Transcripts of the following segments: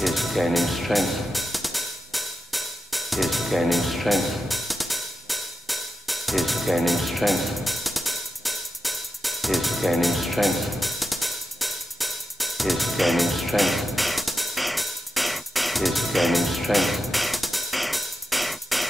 is gaining strength, is gaining strength, is gaining strength, is gaining strength, is gaining strength, is gaining strength,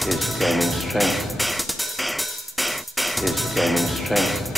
is gaining strength, is gaining strength.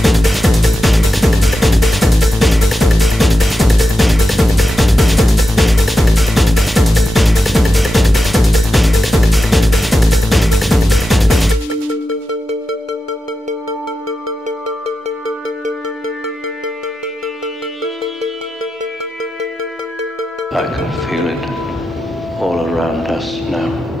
I can feel it all around us now.